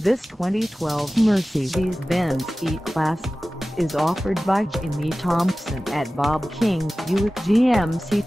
This 2012 Mercedes-Benz E-Class is offered by Jimmy Thompson at Bob King Buick GMC.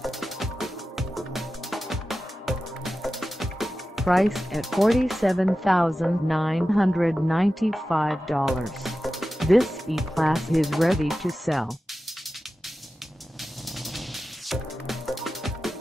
Price at $47,995. This E-Class is ready to sell.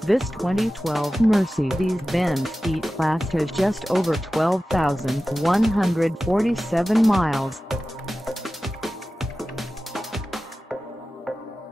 This 2012 Mercedes-Benz E-Class has just over 12,147 miles.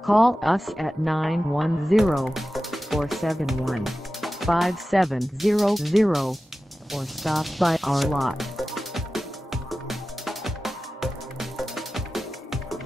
Call us at 910-471-5700 or stop by our lot.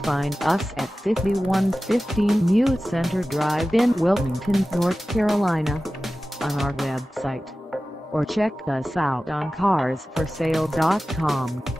Find us at 5115 New Centre Drive in Wilmington, North Carolina on our website or check us out on carsforsale.com.